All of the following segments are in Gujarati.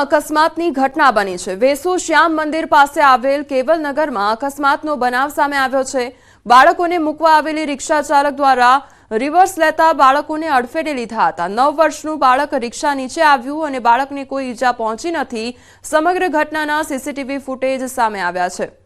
અકસ્માતની ઘટના બની છે. વેસુ શ્યામ મંદિર પાસે આવેલ કેવલનગરમાં અકસ્માતનો બનાવ સામે આવ્યો છે. બાળકોને મૂકવા આવેલી રિક્ષા ચાલક દ્વારા રિવર્સ લેતા બાળકોને અડફેટે લીધા હતા. નવ વર્ષનું બાળક રિક્ષા નીચે આવ્યું અને બાળકને કોઈ ઈજા પહોંચી નથી. સમગ્ર ઘટનાના સીસીટીવી ફૂટેજ સામે આવ્યા છે.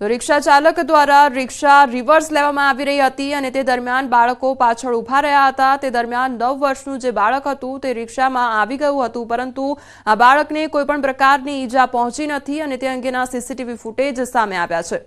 તો રિક્ષા ચાલક દ્વારા રિક્ષા રિવર્સ લેવામાં આવી રહી હતી અને તે દરમિયાન બાળકો પાછળ ઊભા રહ્યા હતા. તે દરમિયાન નવ વર્ષનું જે બાળક હતું તે રિક્ષામાં આવી ગયું હતું, પરંતુ આ બાળકને કોઈ પણ પ્રકારની ઈજા પહોંચી નથી અને તે અંગેના સીસીટીવી ફૂટેજ સામે આવ્યા છે.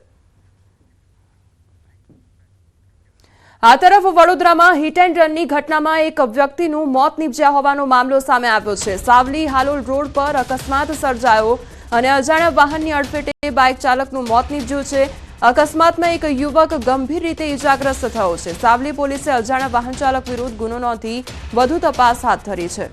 આ તરફ વડોદરામાં હિટ એન્ડ રનની ઘટનામાં એક વ્યક્તિનું મોત નીપજ્યા હોવાનો મામલો સામે આવ્યો છે. સાવલી હાલોલ રોડ પર અકસ્માત સર્જાયો. અને અજાણ્યા વાહનની અડફેટે બાઇક ચાલકનું મોત નીપજ્યું છે. અકસ્માતમાં એક યુવક ગંભીર રીતે ઇજાગ્રસ્ત થયો છે. સાવલી પોલીસે અજાણ્યા વાહન ચાલક વિરુદ્ધ ગુનો નોંધી વધુ તપાસ હાથ ધરી છે.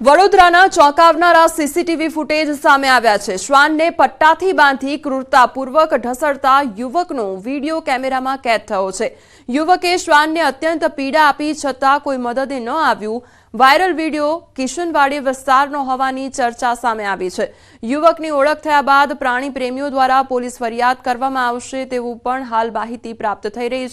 વડોદરાના ચોંકાવનારા સીસીટીવી ફૂટેજ સામે આવ્યા છે. શ્વાનને પટ્ટાથી બાંધી ક્રૂરતાપૂર્વક ઢસડતા યુવકનો વીડિયો કેમેરામાં કેદ થયો છે. યુવકે શ્વાનને અત્યંત પીડા આપી છતાં કોઈ મદદે ન આવ્યું. વાયરલ વીડિયો કિશનવાડી વિસ્તારનો હોવાની ચર્ચા સામે આવી છે. યુવકની ઓળખ થયા બાદ પ્રાણી પ્રેમીઓ દ્વારા પોલીસ ફરિયાદ કરવામાં આવશે તેવું પણ હાલ માહિતી પ્રાપ્ત થઈ રહી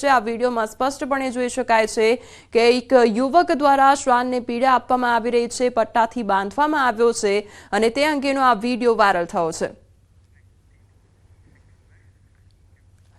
છે. આ વિડીયોમાં સ્પષ્ટપણે જોઈ શકાય છે કે એક યુવક દ્વારા શ્વાનને પીડા આપવામાં આવી રહી છે, પટ્ટાથી બાંધવામાં આવ્યો છે અને તે અંગેનો આ વીડિયો વાયરલ થયો છે.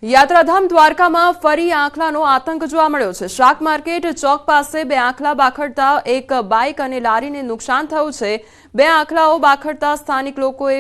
યાત્રાધામ દ્વારકામાં ફરી આંખલાનો આતંક જોવા મળ્યો છે. શાક માર્કેટ ચોક પાસે બે આંખલા બાખડતા એક બાઇક અને લારીને નુકસાન થયું છે. બે આંખલાઓ બાખડતા સ્થાનિક લોકોએ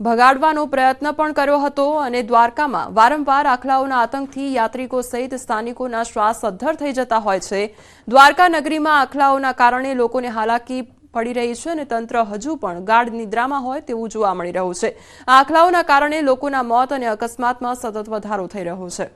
ભગાડવાનો પ્રયત્ન પણ કર્યો હતો અને દ્વારકામાં વારંવાર આખલાઓના આતંકથી યાત્રિકો સહિત સ્થાનિકોના શ્વાસ અદ્ધર થઈ જતા હોય છે. દ્વારકા નગરીમાં આખલાઓના કારણે લોકોને હાલાકી પડી રહી છે અને તંત્ર હજુ પણ ગાઢ નિદ્રામાં હોય તેવું જોવા મળી રહ્યું છે. આખલાઓના કારણે લોકોના મોત અને અકસ્માતમાં સતત વધારો થઈ રહ્યો છે.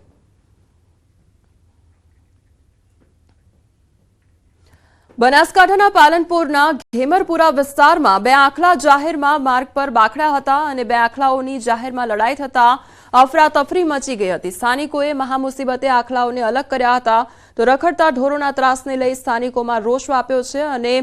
બનાસકાંઠાના પાલનપુરના ઘેમરપુરા વિસ્તારમાં બે આખલા જાહેરમાં માર્ગ પર બાખડા હતા અને બે આખલાઓની જાહેરમાં લડાઈ થતા અફરાતફરી મચી ગઈ હતી. સ્થાનિકોએ મહામુસીબતે આખલાઓને અલગ કર્યા હતા. તો રખડતા ઢોરોના ત્રાસને લઈ સ્થાનિકોમાં રોષ વાપ્યો છે અને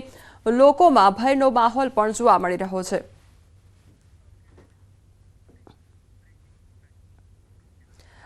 લોકોમાં ભયનો માહોલ પણ જોવા મળી રહ્યો છે.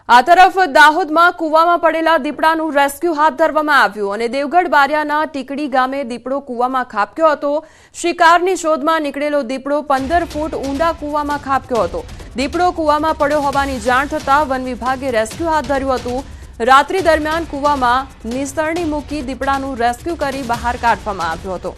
આ તરફ દાહોદમાં કૂવામાં પડેલા દીપડાનું રેસ્ક્યુ હાથ ધરવામાં આવ્યું અને દેવગઢ બારિયાના ટીકડી ગામે દીપડો કૂવામાં ખાબક્યો હતો. શિકારની શોધમાં નીકળેલો દીપડો પંદર ફૂટ ઊંડા કૂવામાં ખાબક્યો હતો. દીપડો કૂવામાં પડ્યો હોવાની જાણ થતાં વન વિભાગે રેસ્ક્યુ હાથ ધર્યું હતું. રાત્રિ દરમિયાન કૂવામાં નિસરણી મૂકી દીપડાનું રેસ્ક્યુ કરી બહાર કાઢવામાં આવ્યો હતો.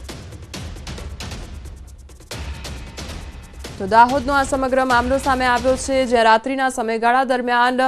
તો દાહોદનો આ સમગ્ર મામલો સામે આવ્યો છે જ્યાં રાત્રિના સમયગાળા દરમિયાન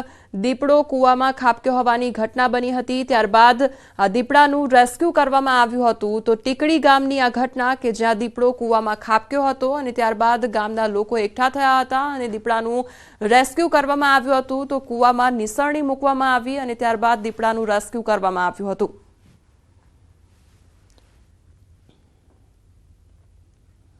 દીપડો કૂવામાં ખાબક્યો હોવાની ઘટના બની હતી. ત્યારબાદ આ દીપડાનું રેસ્ક્યુ કરવામાં આવ્યું હતું. તો ટીકડી ગામની આ ઘટના કે જ્યાં દીપડો કૂવામાં ખાબક્યો હતો અને ત્યારબાદ ગામના લોકો એકઠા થયા હતા અને દીપડાનું રેસ્ક્યુ કરવામાં આવ્યું હતું. તો કૂવામાં નિસરણી મૂકવામાં આવી અને ત્યારબાદ દીપડાનું રેસ્ક્યુ કરવામાં આવ્યું હતું.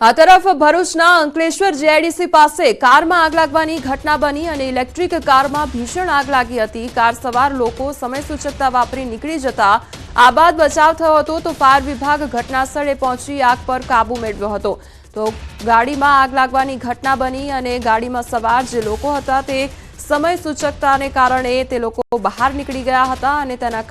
આ તરફ ભરૂચના અંકલેશ્વર જેઆઈડીસી પાસે કારમાં આગ લાગવાની ઘટના બની અને ઇલેક્ટ્રિક કારમાં ભીષણ આગ લાગી હતી. કાર સવાર લોકો સમય સૂચકતા વાપરી નીકળી જતા આ બાદ બચાવ થયો હતો તો ફાયર વિભાગ ઘટનાસ્થળે પહોંચી આગ પર કાબુ મેળવ્યો હતો. તો ગાડીમાં આગ લાગવાની ઘટના બની અને ગાડીમાં સવાર જે લોકો હતા તે સમય સૂચકતાને કારણે તે લોકો બહાર નીકળી ગયા હતા અને તેના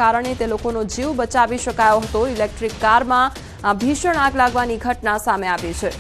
કારણે તે લોકોનો જીવ બચાવી શકાયો હતો. ઇલેક્ટ્રિક કારમાં આ ભીષણ આગ લાગવાની ઘટના સામે આવી છે.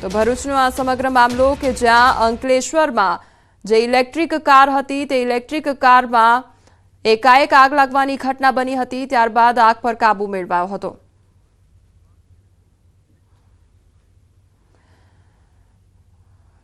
તો ભરૂચનો આ સમગ્ર મામલો કે જ્યાં અંકલેશ્વરમાં જે ઇલેક્ટ્રિક કાર હતી તે ઇલેક્ટ્રિક કારમાં એકાએક આગ લાગવાની ઘટના બની હતી, ત્યારબાદ આગ પર કાબુ મેળવાયો હતો.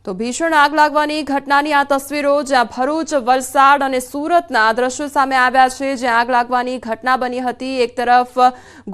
તો ભીષણ આગ લાગવાની ઘટનાની આ તસવીરો જ્યાં ભરૂચ, વલસાડ અને સુરતના દ્રશ્યો સામે આવ્યા છે, જ્યાં આગ લાગવાની ઘટના બની હતી. એક તરફ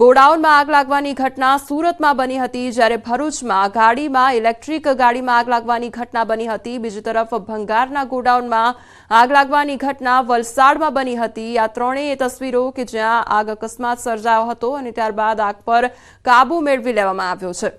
ગોડાઉનમાં આગ લાગવાની ઘટના સુરતમાં બની હતી, જ્યારે ભરૂચમાં ગાડીમાં, ઇલેક્ટ્રિક ગાડીમાં આગ લાગવાની ઘટના બની હતી. બીજી તરફ ભંગારના ગોડાઉનમાં આગ લાગવાની ઘટના વલસાડમાં બની હતી. આ ત્રણેય તસવીરો કે જ્યાં આગ અકસ્માત સર્જાયો હતો અને ત્યારબાદ આગ પર કાબુ મેળવી લેવામાં આવ્યો છે.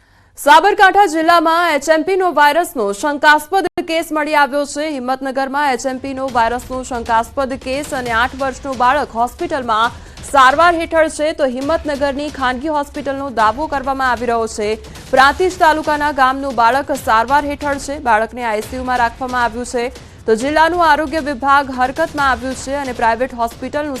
સાબરકાંઠા જિલ્લામાં એચએમપીનો વાયરસનો શંકાસ્પદ કેસ મળી આવ્યો છે. હિંમતનગરમાં એચએમપીનો વાયરસનો શંકાસ્પદ કેસ અને આઠ વર્ષનું બાળક હોસ્પિટલમાં સારવાર હેઠળ છે તો હિંમતનગરની ખાનગી હોસ્પિટલનો દાવો કરવામાં આવી રહ્યો છે. પ્રાંતિજ તાલુકાના ગામનું બાળક સારવાર હેઠળ છે. બાળકને આઈસીયુમાં રાખવામાં આવ્યું છે. તો જિલ્લાનું આરોગ્ય વિભાગ હરકતમાં આવ્યું છે અને પ્રાઇવેટ હોસ્પિટલનું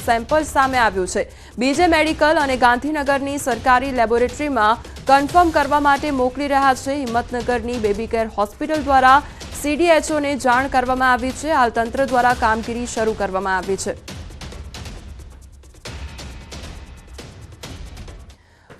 સેમ્પલ સામે આવ્યું છે. બીજે મેડિકલ અને ગાંધીનગરની સરકારી લેબોરેટરીમાં કન્ફર્મ કરવા માટે મોકલી રહ્યા છે. હિંમતનગરની બેબી કેર હોસ્પિટલ દ્વારા સીડીએચઓને જાણ કરવામાં આવી છે. હાલ તંત્ર દ્વારા કામગીરી શરૂ કરવામાં આવી છે.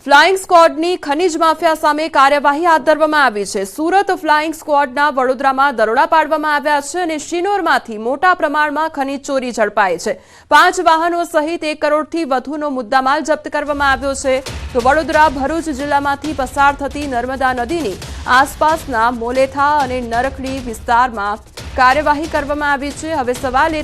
ફ્લાઇંગ સ્ક્વોડની ખનીજ માફિયા સામે કાર્યવાહી હાથ ધરવામાં આવી છે. સુરત ફ્લાઇંગ સ્ક્વોડના વડોદરામાં દરોડા પાડવામાં આવ્યા છે અને શિનોરમાંથી મોટા પ્રમાણમાં ખનીજ ચોરી ઝડપાઈ છે. પાંચ વાહનો સહિત એક કરોડથી વધુનો મુદ્દામાલ જપ્ત કરવામાં આવ્યો છે. તો વડોદરા, ભરૂચ જિલ્લામાંથી પસાર થતી નર્મદા નદીની આસપાસના મોલેથા અને નરખડી વિસ્તારમાં કાર્યવાહી કરવામાં આવી છે. હવે સવાલ એ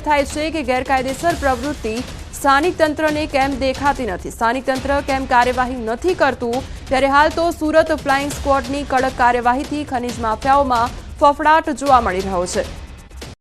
થાય છે કે ગેરકાયદેસર પ્રવૃત્તિ સ્થાનિક તંત્રને કેમ દેખાતી નથી? સ્થાનિક તંત્ર કેમ કાર્યવાહી નથી કરતું? ત્યારે હાલ તો સુરત ફ્લાઇંગ સ્કવોડની કડક કાર્યવાહીથી ખનીજ માફિયાઓમાં ફફડાટ જોવા મળી રહ્યો છે.